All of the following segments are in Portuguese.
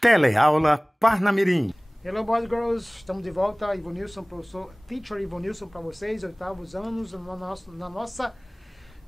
Teleaula Parnamirim. Hello, boys and girls. Estamos de volta. Ivonilson, professor, teacher Ivonilson para vocês, oitavos anos, na nossa, na nossa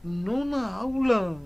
nona aula,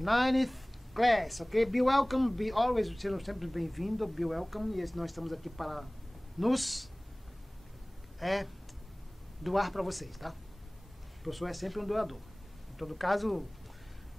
ninth class, ok? Be welcome, be always, sejam sempre bem-vindos, be welcome. E nós estamos aqui para nos é, doar para vocês, tá? O professor é sempre um doador. Em todo caso,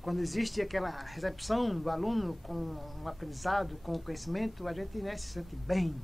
quando existe aquela recepção do aluno com o aprendizado, com o conhecimento, a gente né, se sente bem.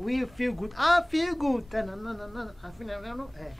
We feel good. Ah, feel good. É.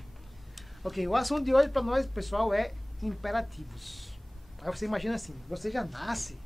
Ok, o assunto de hoje para nós, pessoal, é imperativos. Aí você imagina assim, você já nasce,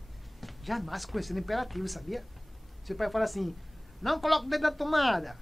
já nasce conhecendo imperativos, sabia? Seu pai fala assim, não coloque o dedo na tomada.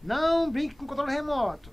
Não brinque com controle remoto.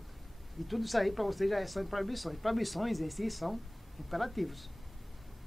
E tudo isso aí para você já são proibições. Proibições em si são imperativos.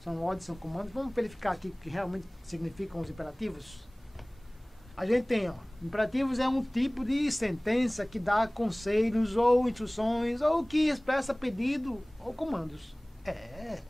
São ordens, são comandos. Vamos verificar aqui o que realmente significam os imperativos. A gente tem, ó, imperativos é um tipo de sentença que dá conselhos ou instruções ou que expressa pedido ou comandos. É.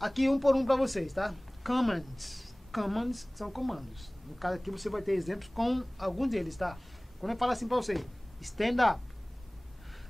Aqui um por um para vocês, tá? Commands. Commands são comandos. No caso aqui você vai ter exemplos com alguns deles, tá? Quando eu falo assim para você, stand up.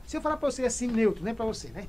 Se eu falar para você assim neutro, nem para você, né?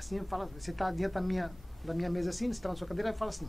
Assim, eu falo, você está diante da minha, da minha mesa assim, você está na sua cadeira e fala assim,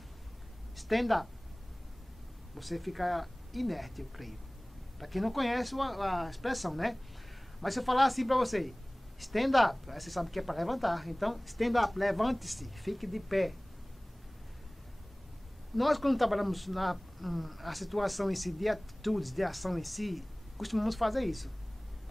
stand up. Você fica inerte, eu creio. Para quem não conhece a, a, expressão, né? Mas se eu falar assim para você, stand up, você sabe que é para levantar. Então, stand up, levante-se, fique de pé. Nós, quando trabalhamos na hum, a situação em si, de atitudes, de ação em si, costumamos fazer isso.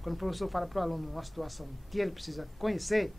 Quando o professor fala para o aluno uma situação que ele precisa conhecer,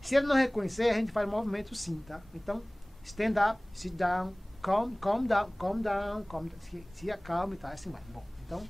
se ele não reconhecer, a gente faz movimento sim, tá? Então, stand up, sit down, calm, calm down, calm down, calm, se, se acalme, tá? Assim vai. Bom, então,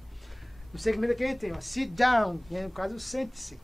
o segmento aqui a gente tem, ó, sit down, que é no caso, sente-se.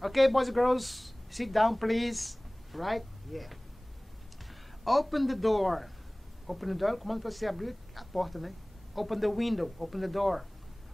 Ok, boys and girls, sit down, please. Right? Yeah. Open the door. Open the door, comando para você abrir a porta, né? Open the window, open the door.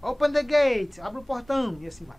Open the gate, abre o portão, e assim vai.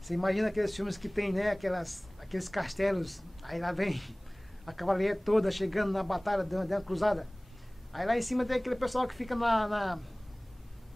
Você imagina aqueles filmes que tem, né? Aquelas, aqueles castelos, aí lá vem a cavalaria toda chegando na batalha de uma, cruzada. Aí lá em cima tem aquele pessoal que fica na, na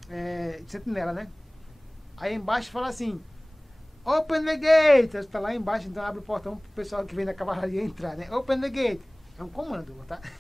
é, sentinela, né? Aí embaixo fala assim, Open the gate! Está lá embaixo, então abre o portão para o pessoal que vem da cavalaria entrar, né? Open the gate! É um comando, tá?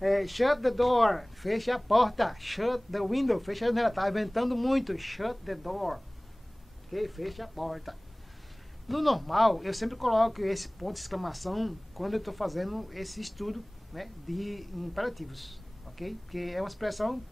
É, shut the door, fecha a porta. Shut the window, fecha a janela. Tá ventando muito. Shut the door ok? Feche a porta. No normal, eu sempre coloco esse ponto de exclamação quando eu estou fazendo esse estudo né, de imperativos, ok? Porque é uma expressão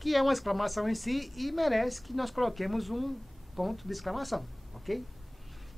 que é uma exclamação em si e merece que nós coloquemos um ponto de exclamação, ok?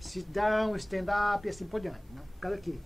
Sit down, stand up e assim por diante. Né? Cada aqui.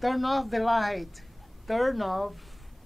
Turn off the light. Turn off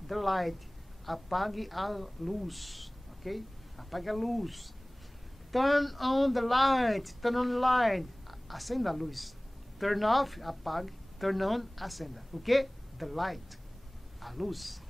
the light. Apague a luz, ok? Apague a luz. Turn on the light. Turn on the light. Acenda a luz. Turn off, apague. Turn on, acenda. O que? The light. A luz.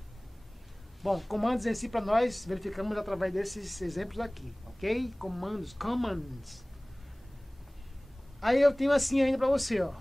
Bom, comandos em si para nós verificamos através desses exemplos aqui, ok? Comandos, commands. Aí eu tenho assim ainda para você, ó.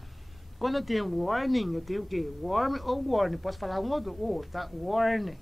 Quando eu tenho warning, eu tenho o quê? Warm ou warning. Posso falar um ou outro, tá? Warning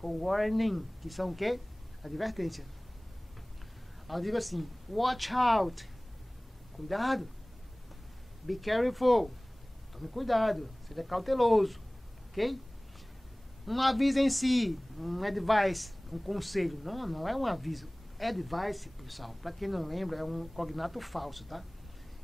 ou warning, que são o quê? Advertência. Eu digo assim, watch out. Cuidado. Be careful. Tome cuidado. Seja cauteloso. Ok? Um aviso em si, um advice, um conselho. Não, não é um aviso. Advice, pessoal, para quem não lembra, é um cognato falso, tá?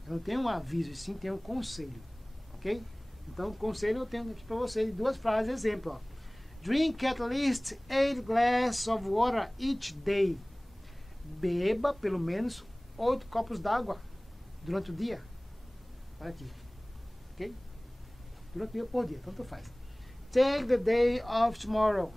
Eu não tenho um aviso, e sim tenho um conselho. Ok? Então, conselho eu tenho aqui para vocês duas frases, exemplo. Ó. Drink at least 8 glasses of water each day beba pelo menos oito copos d'água durante o dia. Olha aqui. Ok? Durante o dia por dia, tanto faz. Take the day off tomorrow.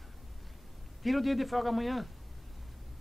Tira o dia de folga amanhã.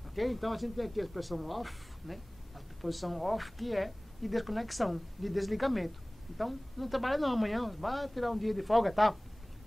Ok? Então a gente tem aqui a expressão off, né? A posição off que é de desconexão, de desligamento. Então, não trabalha não amanhã, vai tirar um dia de folga, tá?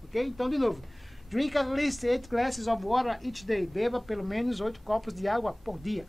Ok? Então, de novo. Drink at least 8 glasses of water each day. Beba pelo menos 8 copos de água por dia.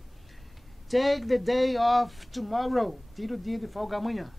Take the day off tomorrow. Tira o dia de folga amanhã.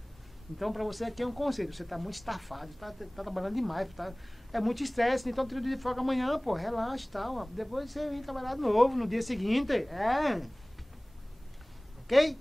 Então, para você aqui é um conselho. Você está muito estafado, está tá trabalhando demais, está é muito estresse, então tira o dia de folga amanhã, pô, relaxa e tal. Depois você vem trabalhar de novo no dia seguinte. É. Ok?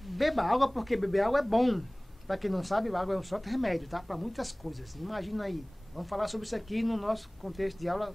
Beba água, porque beber água é bom. Para quem não sabe, água é um só remédio, tá? Para muitas coisas. Imagina aí. Vamos falar sobre isso aqui no nosso contexto de aula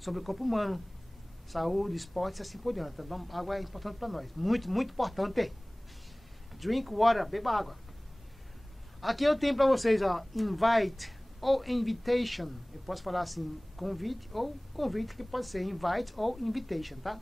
sobre o corpo humano. Saúde, esporte e assim por diante. Então, água é importante para nós. Muito, muito importante. Drink water, beba água. Aqui eu tenho para vocês, ó, invite ou invitation. Eu posso falar assim, convite ou convite, que pode ser invite ou invitation, tá?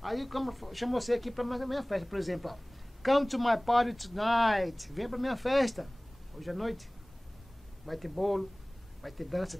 Aí eu chamo você aqui para a minha festa, por exemplo, ó. Come to my party tonight. Vem para minha festa. Hoje à noite. Vai ter bolo, vai ter dança,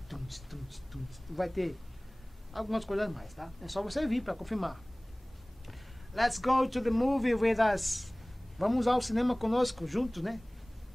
vai ter algumas coisas mais, tá? É só você vir para confirmar. Let's go to the movie with us. Vamos ao cinema conosco, juntos, né?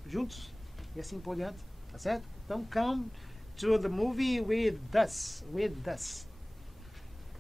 Juntos. E assim por diante, tá certo? Então, come to the movie with us. With us.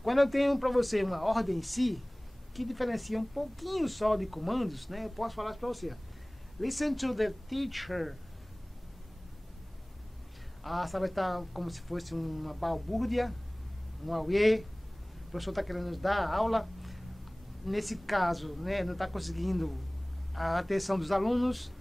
Quando eu tenho para você uma ordem em si, que diferencia um pouquinho só de comandos, né? Eu posso falar para você. Listen to the teacher. A sala está como se fosse uma balbúrdia, um auê. O professor está querendo nos dar aula. Nesse caso, né, não está conseguindo a atenção dos alunos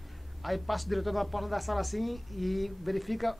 Aí passa o diretor na porta da sala assim e verifica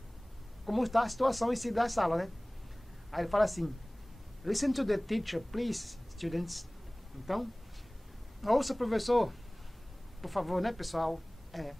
como está a situação em si da sala, né? Aí ele fala assim: Listen to the teacher, please, students. Então, ouça professor, por favor, né, pessoal? É.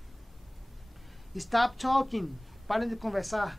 Stop talking. Parem de conversar.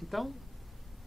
Então,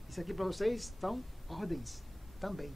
isso aqui para vocês estão ordens também.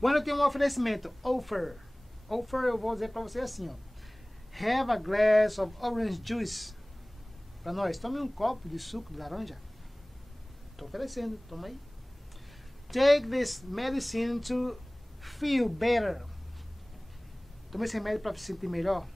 Quando eu tenho um oferecimento, offer. Offer, eu vou dizer para você assim, ó. Have a glass of orange juice. Para nós, tome um copo de suco de laranja. Estou oferecendo, toma aí. Take this medicine to feel better. Tome esse remédio para se sentir melhor.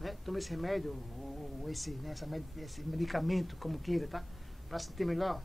Né? Tome esse remédio, ou, esse, né, essa, esse medicamento, como queira, tá? Para se sentir melhor.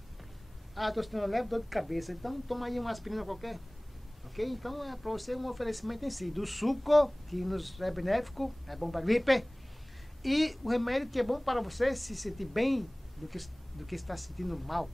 Ah, estou sentindo leve dor de cabeça. Então toma aí uma aspirina qualquer. Ok? Então é para você um oferecimento em si do suco, que nos é benéfico, é bom para gripe, e o remédio que é bom para você se sentir bem do que, do que está sentindo mal.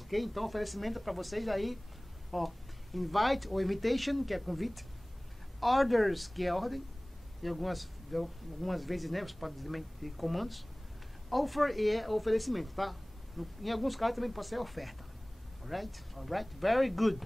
Ok? Então oferecimento para vocês aí, ó, invite ou invitation, que é convite, orders, que é ordem, e algumas, algumas vezes, né, você pode dizer comandos, offer é oferecimento, tá? No, em alguns casos também pode ser oferta. Alright? Alright? Very good.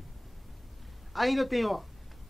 Ainda tem, ó,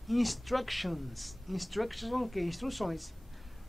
instructions. Instructions são o quê? Instruções.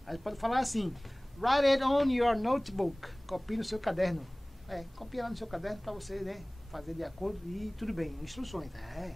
Aí pode falar assim, write it on your notebook. Copie no seu caderno. É, copia lá no seu caderno para você, né, fazer de acordo e tudo bem. Instruções, é.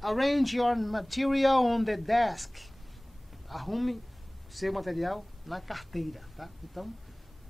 Arrange your material on the desk. Arrume seu material na carteira, tá? Então,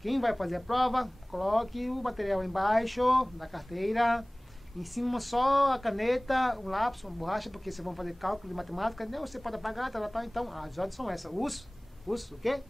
quem vai fazer a prova, coloque o material embaixo da carteira em cima só a caneta, um lápis, uma borracha, porque vocês vão fazer cálculo de matemática, não, você pode apagar, tá, tá. então as ordens são essas, os, os, o quê?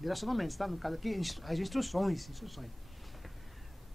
Direcionamentos, tá? No caso aqui, as instruções, instruções.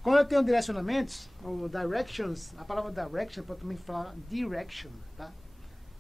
Quando eu tenho direcionamentos, ou directions, a palavra direction pode também falar direction, tá?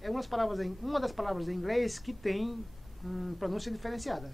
É palavras em, uma das palavras em inglês que tem hum, pronúncia diferenciada.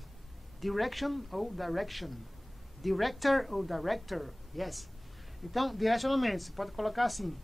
Direction ou direction. Director ou director, yes. Então, direcionamento, você pode colocar assim,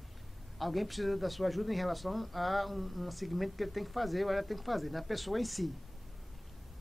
alguém precisa da sua ajuda em relação a um, um segmento que ele tem que fazer ou ela tem que fazer, na pessoa em si.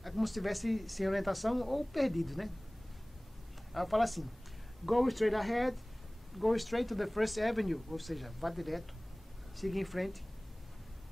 É como se estivesse sem orientação ou perdido, né? Eu falo assim, go straight ahead, go straight to the first avenue, ou seja, vá direto, siga em frente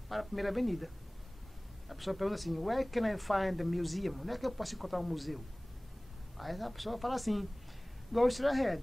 para a primeira avenida. A pessoa pergunta assim, where can I find the museum? Onde é que eu posso encontrar um museu? Aí a pessoa fala assim, go straight ahead,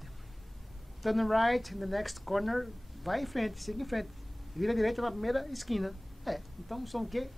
turn right in the next corner, vai em frente, siga em frente. Vira direita na primeira esquina. É, então são o quê?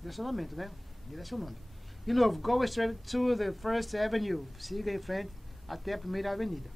Direcionamento, né? Direcionando. De novo, go straight to the first avenue. Siga em frente até a primeira avenida.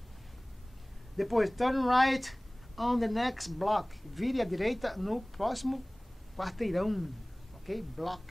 Depois, turn right on the next block. Vire à direita no próximo quarteirão. Ok? Block.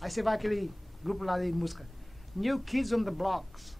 Aí você vai aquele grupo lá de música. New Kids on the Blocks.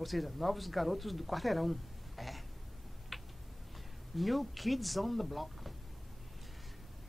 Ou seja, novos garotos do quarteirão. New Kids on the Block.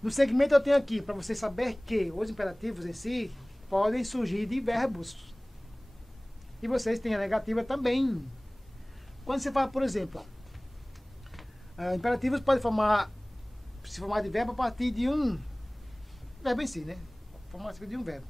No segmento eu tenho aqui, para você saber que os imperativos em si podem surgir de verbos. E vocês têm a negativa também. Quando você fala, por exemplo, uh, imperativos podem formar, se formar de verbo a partir de um verbo em si, né? Formar de um verbo.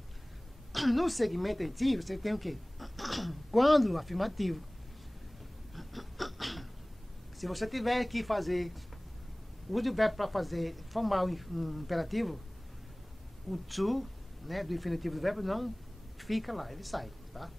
No segmento si, você tem o quê? Quando afirmativo. Se você tiver que fazer, use o verbo para fazer, formar um imperativo, o to, né, do infinitivo do verbo, não fica lá, ele sai, tá?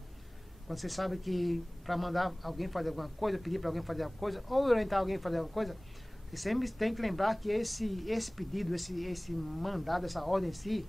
Quando você sabe que para mandar alguém fazer alguma coisa, pedir para alguém fazer alguma coisa, ou orientar alguém a fazer alguma coisa, você sempre tem que lembrar que esse, esse pedido, esse, esse mandado, essa ordem em si,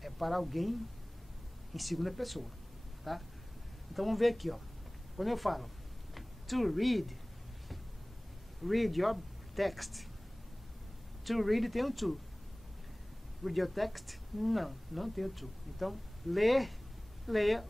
é para alguém em segunda pessoa, tá? Então vamos ver aqui, ó. Quando eu falo to read, read your text. To read tem um to. Read your text? Não, não tem o to. Então, ler, leia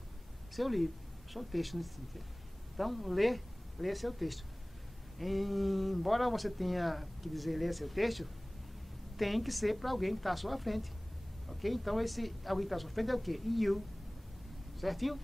seu livro, seu texto nesse sentido. Então, ler, leia seu texto. Embora você tenha que dizer ler seu texto, tem que ser para alguém que está à sua frente. Ok? Então, esse alguém que está à sua frente é o quê? You. Certinho?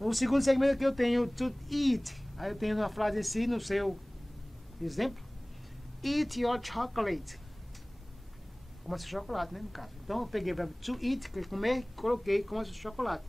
O segundo segmento que eu tenho, to eat. Aí eu tenho uma frase em si, no seu exemplo. Eat your chocolate. Como se chocolate, né, no caso. Então eu peguei o verbo to eat, que é comer, coloquei como se chocolate.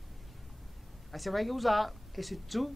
Aí você vai usar esse to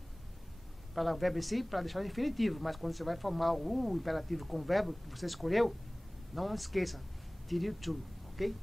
para o verbo em si, para deixar infinitivo. Mas quando você vai formar o imperativo com o verbo que você escolheu, não esqueça, tire o to, ok?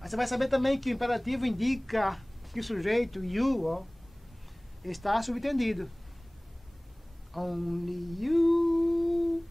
Aí você vai saber também que o imperativo indica que o sujeito, you, ó, está subentendido. Only you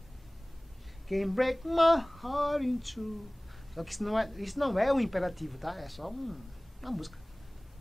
can break my heart in two. Só que isso não é, isso não é um imperativo, tá? É só um, uma música.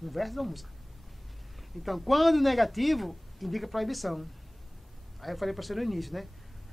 Um verso da música. Então, quando negativo, indica proibição. Aí eu falei para você no início, né?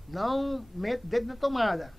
Não mete dedo na tomada.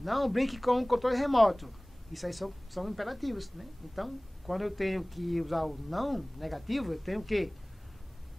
Não brinque com o controle remoto. Isso aí são, são imperativos, né? Então, quando eu tenho que usar o não negativo, eu tenho que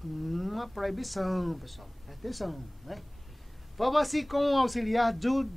uma proibição, pessoal. Atenção, né? Vamos assim com o auxiliar do,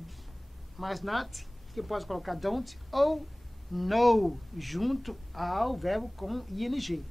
mas not, que posso colocar don't, ou no, junto ao verbo com ing.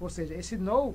Ou seja, esse no,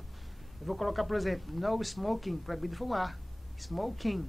eu vou colocar, por exemplo, no smoking, proibido fumar. Smoking.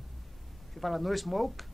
Você fala no smoke,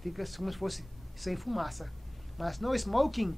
fica como se fosse sem fumaça. Mas no smoking,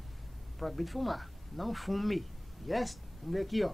proibido fumar. Não fume. Yes? Vamos ver aqui, ó.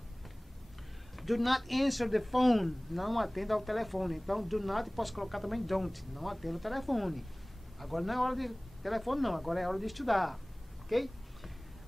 Do not answer the phone. Não atenda ao telefone. Então, do not posso colocar também don't. Não atenda o telefone. Agora não é hora de telefone, não. Agora é hora de estudar. Ok?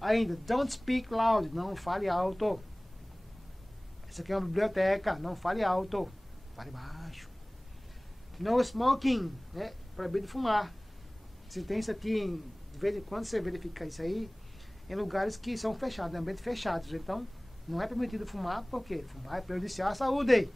Ainda, don't speak loud. Não fale alto. Essa aqui é uma biblioteca. Não fale alto. Fale baixo. No smoking. Né? Proibido fumar. Se tem isso aqui, de vez em quando você verifica isso aí, em lugares que são fechados, em ambientes fechados. Então, não é permitido fumar, porque fumar é prejudicial à saúde.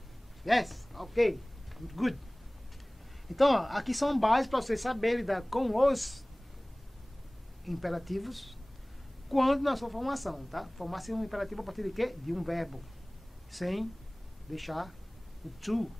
Yes, ok, good. Então, ó, aqui são bases para você saber lidar com os imperativos quando na sua formação, tá? Formar-se um imperativo a partir de quê? De um verbo, sem deixar o to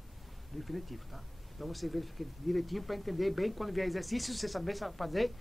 infinitivo, tá? Então você verifica direitinho para entender bem quando vier exercício, você saber fazer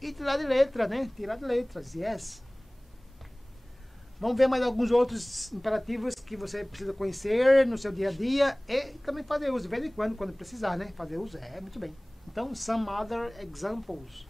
e tirar de letra, né? Tirar de letras, yes. Vamos ver mais alguns outros imperativos que você precisa conhecer no seu dia a dia e também fazer uso, de vez em quando, quando precisar, né? Fazer uso, é, muito bem. Então, some other examples.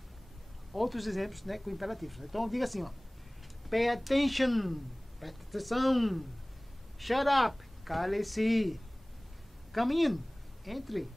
Outros exemplos, né, com imperativos. Então, diga assim, ó. Pay attention. Presta atenção. Shut up. Cale-se. Come in. Entre.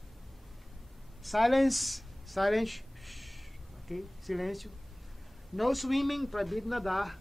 Silence. Silence. Ok? Silêncio. No swimming. Proibido nadar.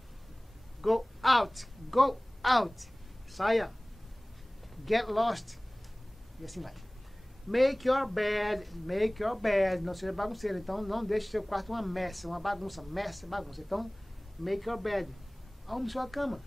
Go out. Go out. Saia. Get lost. E assim vai. Make your bed. Make your bed. Não seja bagunceiro. Então, não deixe seu quarto uma mess. Uma bagunça. Mess, bagunça. Então, make your bed. Arrume sua cama.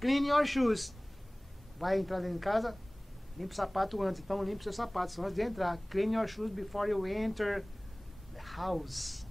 Clean your shoes. Vai entrar dentro de casa? Limpe o sapato antes. Então, limpe seus sapatos antes de entrar. Clean your shoes before you enter house.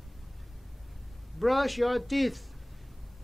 Brush your teeth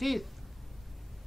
teeth.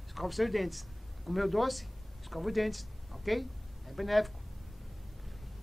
Escova seus dentes. Comeu doce? Escova os dentes. Ok? É benéfico.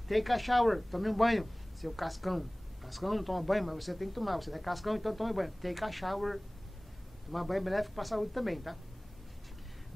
Take a shower. Tome um banho. Seu cascão. Cascão não toma banho, mas você tem que tomar. Você é cascão, então tome banho. Take a shower. Tomar banho é benéfico para a saúde também, tá?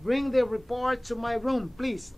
Bring the report to my room, please.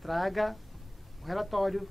traga o relatório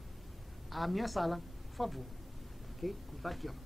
à minha sala, por favor. Ok? Está aqui, ó.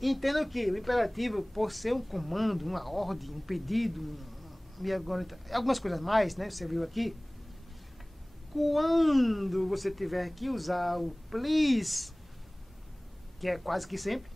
Entendo que o imperativo, por ser um comando, uma ordem, um pedido, um, algumas coisas mais, né? Você viu aqui. Quando você tiver que usar o please, que é quase que sempre,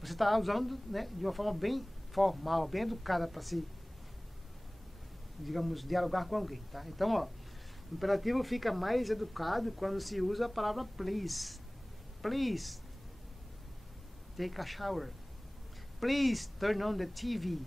você está usando né, de uma forma bem formal, bem educada para se, digamos, dialogar com alguém. Tá? Então, ó, o imperativo fica mais educado quando se usa a palavra please. Please take a shower. Please turn on the TV.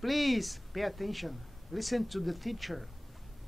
Please pay attention. Listen to the teacher.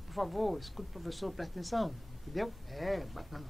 Por favor, escute o professor, preste atenção. Entendeu? É, bacana.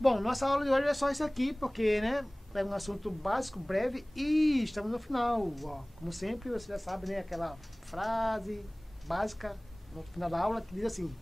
Bom, nossa aula de hoje é só isso aqui, porque, né? É um assunto básico, breve e estamos no final. Ó, como sempre, você já sabe, né? Aquela frase básica no final da aula que diz assim: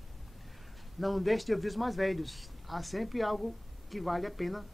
Não deixe de ouvir os mais velhos. Há sempre algo que vale a pena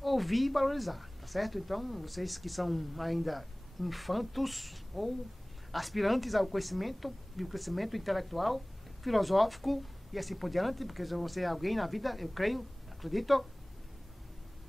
ouvir e valorizar, tá certo? Então, vocês que são ainda infantos ou aspirantes ao conhecimento e o crescimento intelectual, filosófico e assim por diante, porque se você é alguém na vida, eu creio, acredito,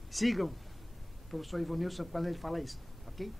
sigam o professor Ivo Nilson quando ele fala isso, ok?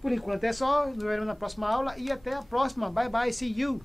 Por enquanto é só, nos veremos na próxima aula e até a próxima. Bye bye, see you!